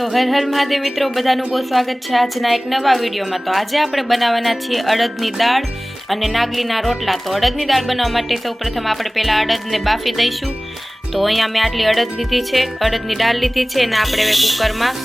તો હર હર મહાદેવ મિત્રો, બધાનું બહુ સ્વાગત છે આજના એક નવા વિડીયોમાં. તો આજે આપણે બનાવવાના છીએ અડદની દાળ અને નાગલીના રોટલા. તો અડદની દાળ બનાવવા માટે સૌપ્રથમ આપણે પહેલાં અડદને બાફી દઈશું. તો અહીંયા મેં આટલી અડદ લીધી છે, અડદની દાળ લીધી છે અને આપણે હવે કુકરમાં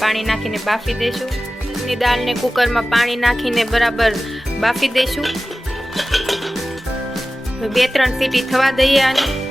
પાણી નાખીને બાફી દઈશું. અડદની દાળને કુકરમાં પાણી નાખીને બરાબર બાફી દઈશું. બે ત્રણ સીટી થવા દઈએ આને.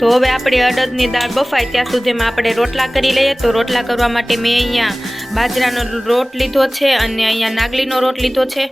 તો હવે આપણે અડદની દાળ બફાય ત્યાં સુધીમાં આપણે રોટલા કરી લઈએ. તો રોટલા કરવા માટે મેં અહીંયા બાજરાનો રોટ લીધો છે અને અહીંયા નાગલીનો રોટ લીધો છે.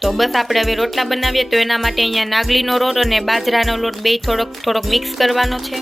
તો બસ આપણે હવે રોટલા બનાવીએ. તો એના માટે અહીંયા નાગલીનો રોટ અને બાજરાનો લોટ બે થોડોક થોડોક મિક્સ કરવાનો છે.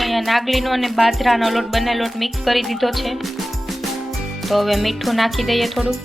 અહીંયા નાગલીનો અને બાજરાનો લોટ બંને લોટ મિક્સ કરી દીધો છે. તો હવે મીઠું નાખી દઈએ થોડું.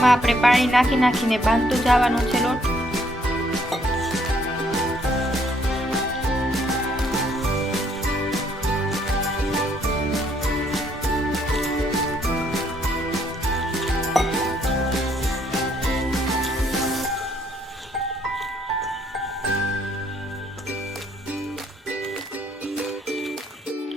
આમાં આપણે પાણી નાખી નાખીને બાંધતું જવાનું છે લોટ.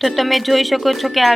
તો તમે જોઈ શકો છો કે આ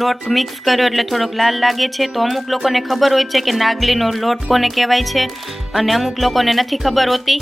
લોટ મિક્સ કર્યો એટલે થોડોક લાલ લાગે છે. તો અમુક લોકોને ખબર હોય છે કે નાગલીનો લોટ કોને કહેવાય છે અને અમુક લોકોને નથી ખબર હોતી.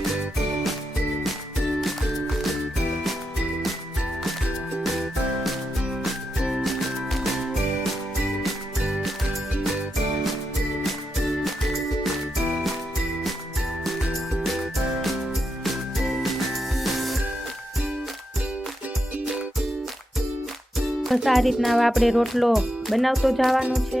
બસ આ રીતના હવે આપણે રોટલો બનાવતો જવાનો છે.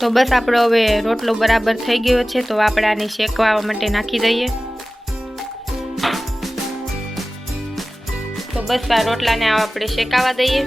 તો બસ આપણો હવે રોટલો બરાબર થઈ ગયો છે, તો આપણે આને શેકવા માટે નાખી દઈએ. તો બસ આ રોટલાને આપણે શેકાવા દઈએ.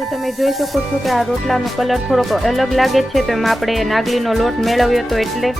તો તમે જોઈ શકો છો કે આ રોટલાનો કલર થોડોક અલગ લાગે છે તો એમાં આપણે નાગલીનો લોટ મેળવ્યો તો એટલે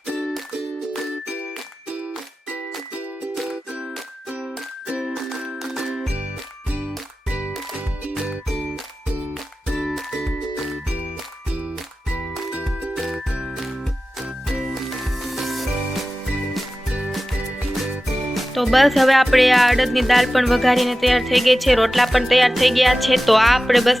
તો બસ હવે આપણે આ અડદની દાળ પણ વઘારીને તૈયાર થઈ ગઈ છે. રોટલા પણ તૈયાર થઈ ગયા છે. તો આ આપણે બસ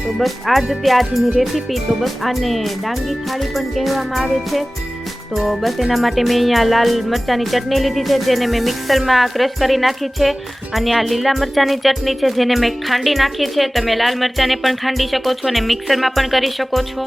તો બસ આ જ હતી આજની રેસીપી. તો બસ આને ડાંગી થાળી પણ કહેવામાં આવે છે. તો બસ એના માટે મેં અહીંયા લાલ મરચાંની ચટણી લીધી છે, જેને મેં મિક્સરમાં ક્રશ કરી નાખી છે. અને આ લીલા મરચાંની ચટણી છે, જેને મેં ખાંડી નાખી છે. તમે લાલ મરચાંને પણ ખાંડી શકો છો અને મિક્સરમાં પણ કરી શકો છો.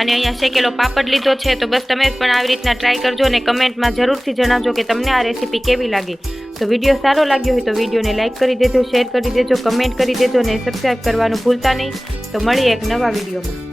અને અહીંયા શેકેલો પાપડ લીધો છે, તો બસ તમે પણ આવી રીતના ટ્રાય કરજો અને કમેન્ટમાં જરૂરથી જણાવજો કે તમને આ રેસીપી કેવી લાગી. તો વીડિયો સારો લાગ્યો હોય તો વિડીયોને લાઇક કરી દેજો, શેર કરી દેજો, કમેન્ટ કરી દેજો અને સબસ્ક્રાઈબ કરવાનું ભૂલતા નહીં. તો મળીએ એક નવા વિડીયોમાં.